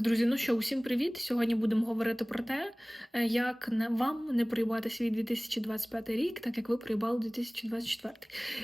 Друзі, ну що, усім привіт! Сьогодні будемо говорити про те, е, як вам не проїбати свій 2025 рік, так як ви проїбали 2024.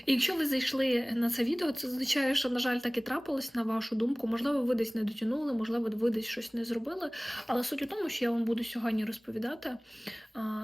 І якщо ви зайшли на це відео, це означає, що, на жаль, так і трапилось на вашу думку. Можливо, ви десь не дотягнули, можливо, ви десь щось не зробили. Але суть у тому, що я вам буду сьогодні розповідати,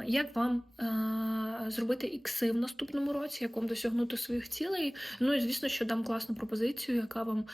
як вам зробити ікси в наступному році, як вам досягнути своїх цілей. Ну і звісно, що дам класну пропозицію, яка вам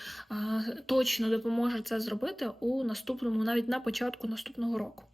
точно допоможе це зробити у наступному, навіть на початку наступного року.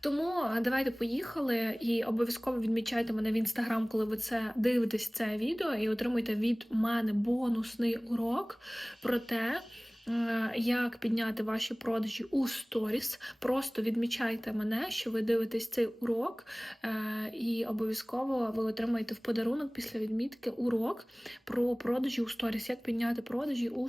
Тому давайте поїхали і обов'язково відмічайте мене в інстаграм, коли ви це дивитесь це відео, і отримуйте від мене бонусний урок про те. е, Як підняти ваші продажі у сторіс? Просто відмічайте мене, що ви дивитесь цей урок, е, і обов'язково ви отримаєте в подарунок після відмітки урок про продажі у сторіс. Як підняти продажі у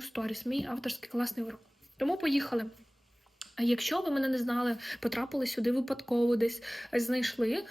сторіс? Мій авторський класний урок. Тому поїхали. А якщо ви мене не знали, потрапили сюди випадково, десь знайшли,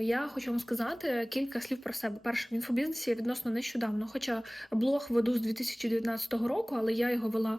я хочу вам сказати кілька слів про себе. Перше, в інфобізнесі я відносно нещодавно, хоча блог веду з 2019 року, але я його вела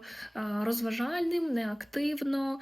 розважальним, неактивно,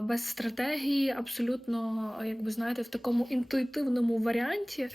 без стратегії, абсолютно, як ви знаєте, в такому інтуїтивному варіанті,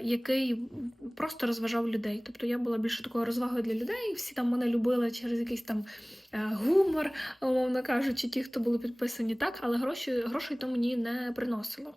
який просто розважав людей. Тобто я була більше такою розвагою для людей, всі там мене любили через якийсь там гумор, умовно кажучи, ті, хто були підписані так, але гроші, грошей то мені не приносило.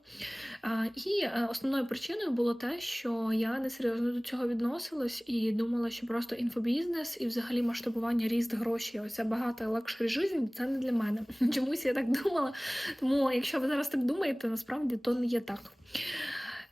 І е, основною причиною було те, що я несерйозно до цього відносилась і думала, що просто інфобізнес і взагалі масштабування ріст грошей, оця багата лакшері жизнь, це не для мене. Чомусь я так думала. Тому, якщо ви зараз так думаєте, насправді то не є так.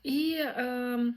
І е,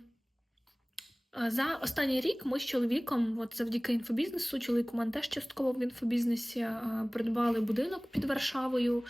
за останній рік ми з чоловіком, от завдяки інфобізнесу, чоловік у мене теж частково в інфобізнесі, придбали будинок під Варшавою.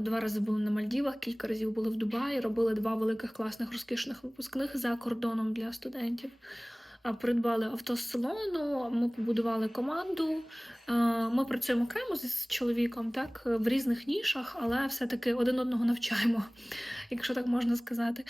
Два рази були на Мальдівах, кілька разів були в Дубаї, робили два великих класних розкішних випускних за кордоном для студентів. Придбали авто ми побудували команду. Ми працюємо окремо з чоловіком, так, в різних нішах, але все-таки один одного навчаємо, якщо так можна сказати.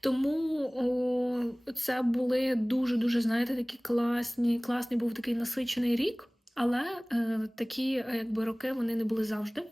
Тому це були дуже-дуже, знаєте, такі класні, класний був такий насичений рік, але е, такі е, якби роки вони не були завжди.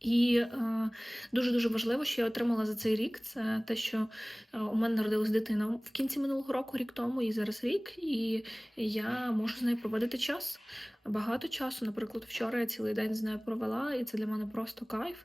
І е, дуже-дуже важливо, що я отримала за цей рік, це те, що е, у мене народилась дитина в кінці минулого року, рік тому, і зараз рік, і я можу з нею проводити час, багато часу. Наприклад, вчора я цілий день з нею провела, і це для мене просто кайф,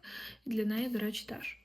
і для неї, до речі, теж.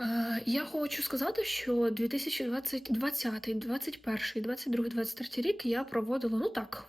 Е, Я хочу сказати, що 2020, 20, 21, 22, 23 рік я проводила, ну так,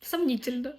сомнительно.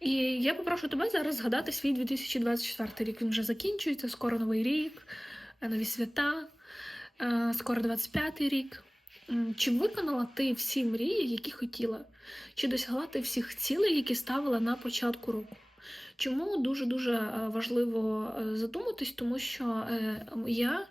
І я попрошу тебе зараз згадати свій 2024 рік. Він вже закінчується, скоро новий рік, е, нові свята, е, скоро 25 рік. Чи виконала ти всі мрії, які хотіла? Чи досягла ти всіх цілей, які ставила на початку року? Чому дуже дуже е, важливо задуматись, тому що я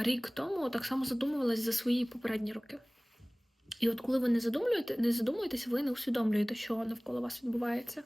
рік тому так само задумувалась за свої попередні роки. І от коли ви не задумуєте, не задумуєтеся, ви не усвідомлюєте, що навколо вас відбувається.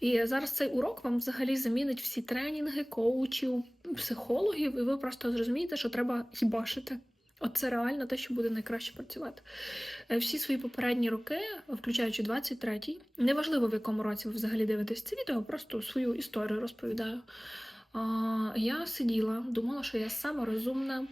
І зараз цей урок вам взагалі замінить всі тренінги, коучів, психологів, і ви просто зрозумієте, що треба їбашити. От це реально те, що буде найкраще працювати. Е, Всі свої попередні роки, включаючи 23-й, неважливо в якому році ви взагалі дивитесь це відео, просто свою історію розповідаю. Я сиділа, думала, що я сама розумна,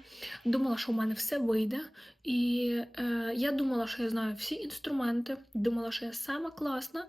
думала, що у мене все вийде. І е, я думала, що я знаю всі інструменти, думала, що я сама класна.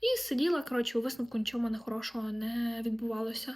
І сиділа, коротше, у висновку нічого в мене хорошого не відбувалося.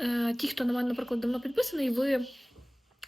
Е, ті, хто на мене, наприклад, давно підписаний, ви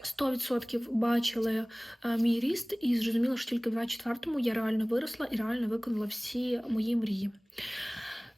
100% бачили е, мій ріст і зрозуміли, що тільки в 24-му я реально виросла і реально виконала всі мої мрії.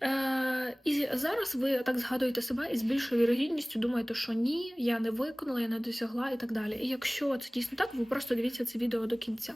Е, і зараз ви так згадуєте себе і з більшою вірогідністю думаєте, що ні, я не виконала, я не досягла і так далі. І якщо це дійсно так, ви просто дивіться це відео до кінця.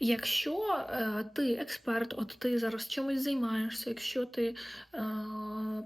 Якщо е, ти експерт, от ти зараз чимось займаєшся, якщо ти е,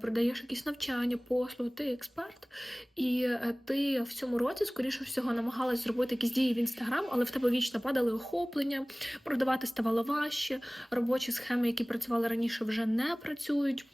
продаєш якісь навчання, послуги, ти експерт, і е, ти в цьому році, скоріше всього, намагалась зробити якісь дії в інстаграм, але в тебе вічно падали охоплення, продавати ставало важче, робочі схеми, які працювали раніше, вже не працюють.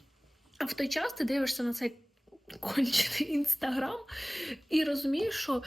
А в той час ти дивишся на цей кончений інстаграм і розумієш, що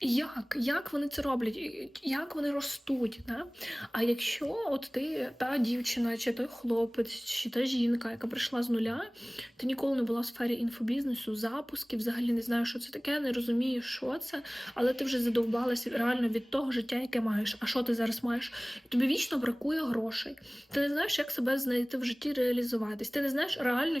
Як? Як вони це роблять? Як вони ростуть? Да? А якщо от ти та дівчина, чи той хлопець, чи та жінка, яка прийшла з нуля, ти ніколи не була в сфері інфобізнесу, запусків, взагалі не знаєш, що це таке, не розумієш, що це, але ти вже задовбалася реально від того життя, яке маєш. А що ти зараз маєш? Тобі вічно бракує грошей. Ти не знаєш, як себе знайти в житті, реалізуватись. Ти не знаєш реально,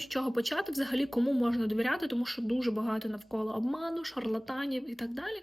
з чого почати, взагалі кому можна довіряти, тому що дуже багато навколо обману, шарлатанів і так далі.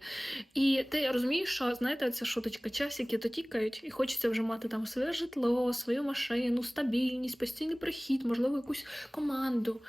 І ти розумієш, що знаєте, ця шуточка, часики то тікають, і хочеться вже мати там своє житло, свою машину, стабільність, постійний прихід, можливо, якусь команду.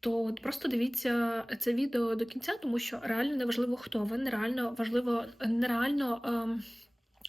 То просто дивіться це відео до кінця, тому що реально не важливо, хто ви, нереально важливо, нереально. Ем...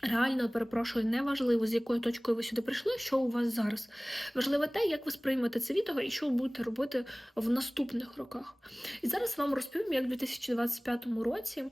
Реально перепрошую, не важливо, з якою точкою ви сюди прийшли, що у вас зараз. Важливо те, як ви сприймете це відео і що ви будете робити в наступних роках. І зараз вам розповім, як в 2025 році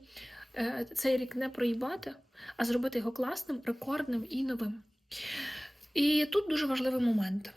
цей рік не проїбати, а зробити його класним, рекордним і новим. І тут дуже важливий момент.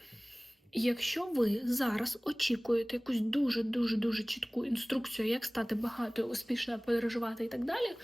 Якщо ви зараз очікуєте якусь дуже-дуже дуже чітку інструкцію, як стати багатою, успішною, подорожувати і так далі,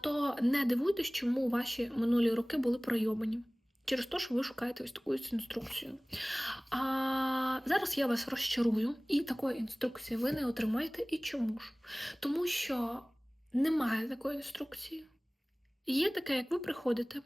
то не дивуйтесь, чому ваші минулі роки були пройобані. Через те, що ви шукаєте ось таку інструкцію. А зараз я вас розчарую, і такої інструкції ви не отримаєте. І чому ж? Тому що немає такої інструкції. Є таке, як ви приходите,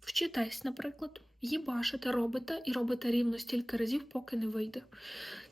вчитесь, наприклад, їбашите, робите і робите рівно стільки разів, поки не вийде.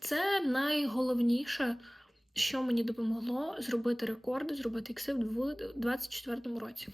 Це найголовніше, що мені допомогло зробити рекорди, зробити ікси в 2024 році.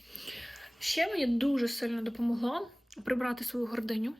Ще мені дуже сильно допомогло прибрати свою гординю,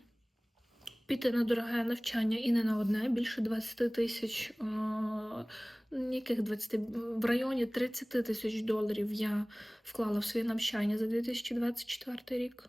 піти на дороге навчання і не на одне, більше 20 тисяч, яких 20, в районі 30 тисяч доларів я вклала в своє навчання за 2024 рік.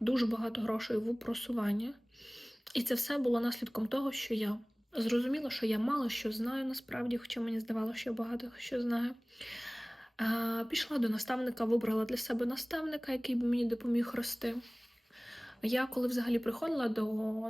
Дуже багато грошей в просування. І це все було наслідком того, що я зрозуміла, що я мало що знаю насправді, хоча мені здавалося, що я багато що знаю. Пішла до наставника, вибрала для себе наставника, який би мені допоміг рости. Я коли взагалі приходила до,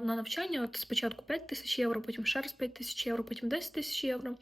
на навчання, от спочатку 5 тисяч євро, потім ще раз 5 тисяч євро, потім 10 тисяч євро.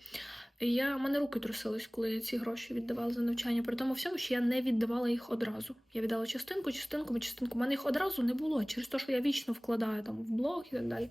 Я, в мене руки трусились, коли я ці гроші віддавала за навчання. При тому всьому, що я не віддавала їх одразу. Я віддала частинку, частинку, частинку. У мене їх одразу не було через те, що я вічно вкладаю там в блог і так далі.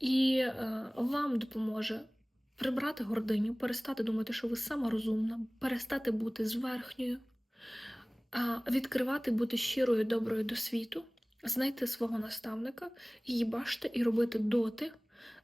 І е, вам допоможе прибрати гординю, перестати думати, що ви сама розумна, перестати бути зверхньою, відкривати, бути щирою, доброю до світу, знайти свого наставника, її бачити і робити доти,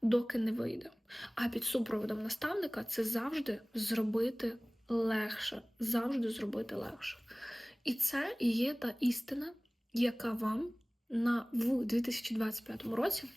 доки не вийде. А під супроводом наставника це завжди зробити легше, завжди зробити легше. І це є та істина, яка вам на в 2025 році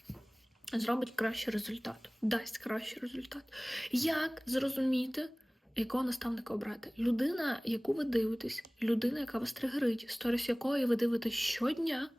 зробить кращий результат, дасть кращий результат. Як зрозуміти, якого наставника обрати? Людина, яку ви дивитесь, людина, яка вас тригерить, сторіс якої ви дивитесь щодня,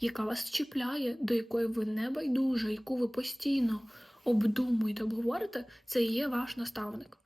яка вас чіпляє, до якої ви не байдуже, яку ви постійно обдумуєте, обговорите, це є ваш наставник.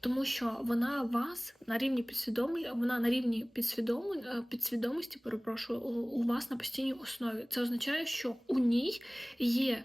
Тому що вона вас на рівні підсвідомлення, вона на рівні підсвідом... підсвідомості, перепрошую, у вас на постійній основі. Це означає, що у ній є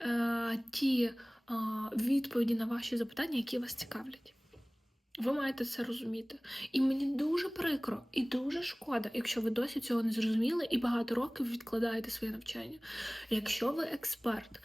е, ті е, відповіді на ваші запитання, які вас цікавлять. Ви маєте це розуміти. І мені дуже прикро і дуже шкода, якщо ви досі цього не зрозуміли і багато років відкладаєте своє навчання. Якщо ви експерт,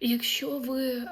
якщо ви е,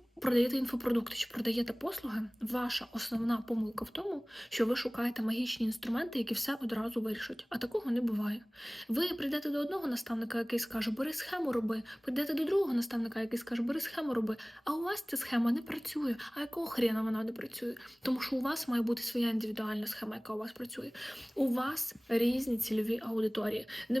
продаєте інфопродукти чи продаєте послуги, ваша основна помилка в тому, що ви шукаєте магічні інструменти, які все одразу вирішать. А такого не буває. Ви прийдете до одного наставника, який скаже, бери схему роби, прийдете до другого наставника, який скаже, бери схему роби. А у вас ця схема не працює. А якого хрена вона не працює? Тому що у вас має бути своя індивідуальна схема, яка у вас працює. У вас різні цільові аудиторії. Не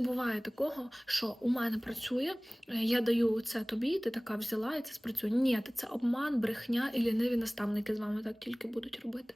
буває такого, що у мене працює, я даю це тобі, ти така взяла і це спрацює. Ні, це обман, брехня і ліниві наставники з вами так тільки будуть робити.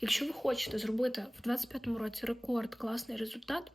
Якщо ви хочете зробити в 25-му році рекорд, класний результат,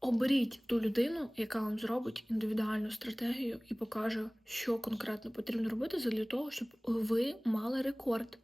оберіть ту людину, яка вам зробить індивідуальну стратегію і покаже, що конкретно потрібно робити для того, щоб ви мали рекорд.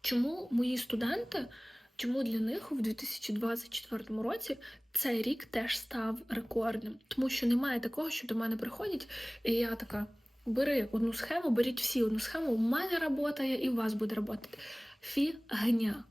Чому мої студенти, чому для них в 2024 році цей рік теж став рекордним? Тому що немає такого, що до мене приходять, і я така. Бери одну схему, беріть всі одну схему. У мене працює і у вас буде працювати. Фігня.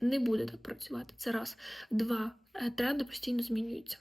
Не буде так працювати. Це раз. Два. Е, Тренди постійно змінюються.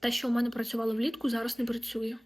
Те, що у мене працювало влітку, зараз не працює.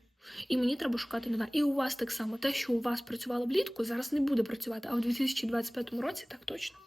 І мені треба шукати нове. І у вас так само. Те, що у вас працювало влітку, зараз не буде працювати. А в 2025 році так точно.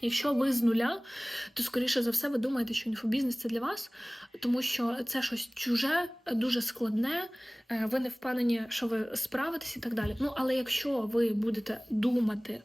Якщо ви з нуля, то скоріше за все ви думаєте, що інфобізнес це для вас, тому що це щось чуже, дуже складне, е, ви не впевнені, що ви справитесь і так далі. Ну, але якщо ви будете думати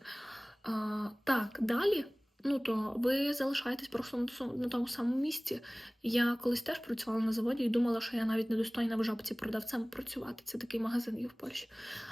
а, так далі, ну то ви залишаєтесь просто на тому самому місці. Я колись теж працювала на заводі і думала, що я навіть недостойна в жабці продавцем працювати. Це такий магазин є в Польщі.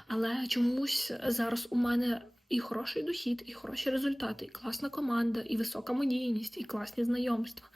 Але чомусь зараз у мене і хороший дохід, і хороші результати, і класна команда, і висока медійність, і класні знайомства.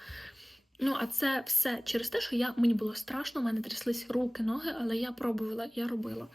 Ну, а це все через те, що я мені було страшно, у мене тряслись руки, ноги, але я пробувала, я робила.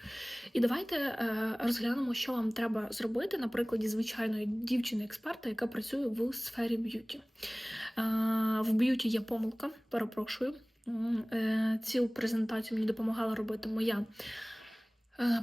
І давайте е, розглянемо, що вам треба зробити на прикладі звичайної дівчини-експерта, яка працює в сфері б'юті. Е, в б'юті є помилка, перепрошую. Е, цю презентацію мені допомагала робити моя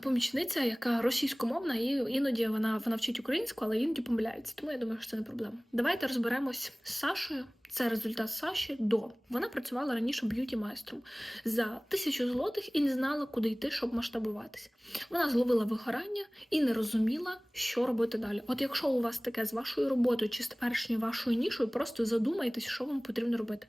помічниця, яка російськомовна, і іноді вона, вона вчить українську, але іноді помиляється. Тому я думаю, що це не проблема. Давайте розберемось з Сашою. Це результат Саші до. Вона працювала раніше б'юті майстром за тисячу злотих і не знала, куди йти, щоб масштабуватися. Вона зловила вигорання і не розуміла, що робити далі. От якщо у вас таке з вашою роботою чи з теперішньою вашою нішою, просто задумайтесь, що вам потрібно робити.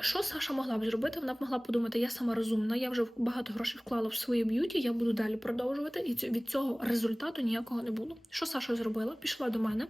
Що Саша могла б зробити? Вона б могла подумати, я сама розумна, я вже багато грошей вклала в своє б'юті, я буду далі продовжувати, і від цього результату ніякого не було. Що Саша зробила? Пішла до мене.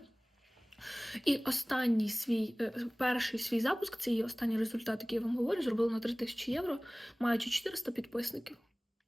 І останній свій, е, перший свій запуск, це її останній результат, який я вам говорю, зробила на 3000 євро, маючи 400 підписників.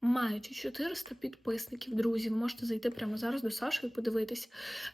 Маючи 400 підписників, друзі, ви можете зайти прямо зараз до Саші і подивитись,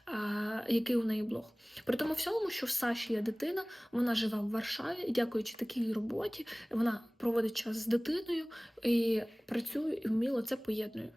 а, який у неї блог. При тому всьому, що в Саші є дитина, вона живе в Варшаві, дякуючи такій роботі, вона проводить час з дитиною і працює і вміло це поєднує.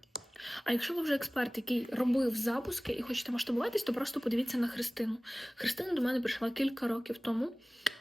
А якщо ви вже експерт, який робив запуски і хочете масштабуватись, то просто подивіться на Христину. Христина до мене прийшла кілька років тому.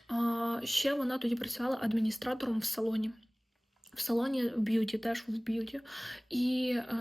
А, ще вона тоді працювала адміністратором в салоні. В салоні б'юті, теж в б'юті. І е,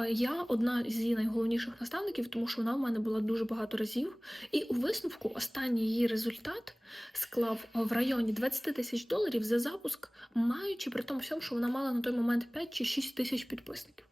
е, я одна з найголовніших наставників, тому що вона в мене була дуже багато разів. І у висновку останній її результат склав в районі 20 тисяч доларів за запуск, маючи при тому всьому, що вона мала на той момент 5 чи 6 тисяч підписників.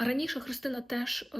Раніше Христина теж е,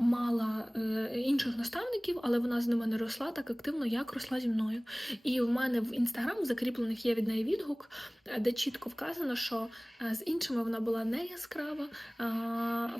мала е, інших наставників, але вона з ними не росла так активно, як росла зі мною. І в мене в інстаграм закріплених є від неї відгук, е, де чітко вказано, що е, з іншими вона була не яскрава, е,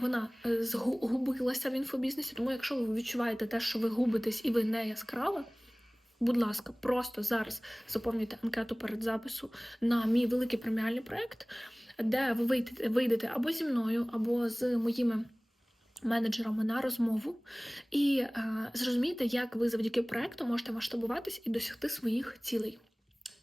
вона е, згубилася в інфобізнесі. Тому, якщо ви відчуваєте те, що ви губитесь і ви не яскрава. Будь ласка, просто зараз заповнюйте анкету перед запису на мій великий преміальний проект, де ви вийдете, вийдете або зі мною, або з моїми менеджерами на розмову, і е, зрозумієте, як ви завдяки проекту можете масштабуватись і досягти своїх цілей.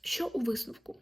Що у висновку?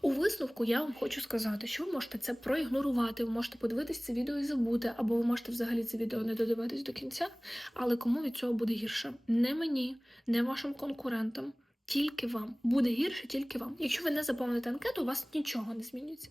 У висновку я вам хочу сказати, що ви можете це проігнорувати, ви можете подивитись це відео і забути, або ви можете взагалі це відео не додивитись до кінця, але кому від цього буде гірше? Не мені, не вашим конкурентам, тільки вам. Буде гірше тільки вам. Якщо ви не заповните анкету, у вас нічого не змінюється.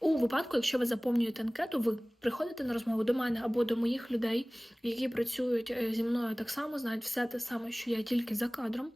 У випадку, якщо ви заповнюєте анкету, ви приходите на розмову до мене або до моїх людей, які працюють е, зі мною так само, знають все те саме, що я тільки за кадром.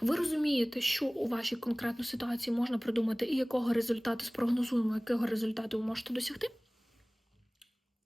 Ви розумієте, що у вашій конкретній ситуації можна придумати і якого результату спрогнозуємо, якого результату ви можете досягти.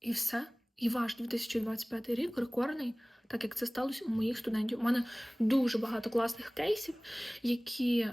І все. І ваш 2025 рік рекордний, так як це сталося у моїх студентів. У мене дуже багато класних кейсів, які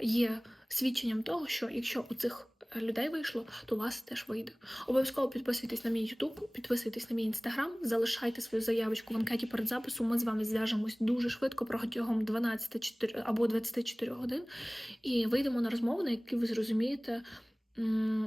є свідченням того, що якщо у цих людей вийшло, то у вас теж вийде. Обов'язково підписуйтесь на мій YouTube, підписуйтесь на мій інстаграм, залишайте свою заявочку в анкеті перед записом. Ми з вами зв'яжемось дуже швидко протягом 12 4 або 24 годин, і вийдемо на розмову, на якій ви зрозумієте.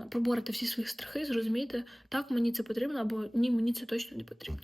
Проборете всі свої страхи, зрозумієте, так мені це потрібно, або ні, мені це точно не потрібно.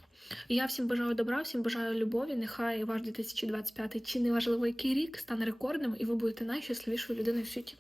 Я всім бажаю добра, всім бажаю любові. Нехай ваш 2025 чи неважливо який рік стане рекордним, і ви будете найщасливішою людиною в світі.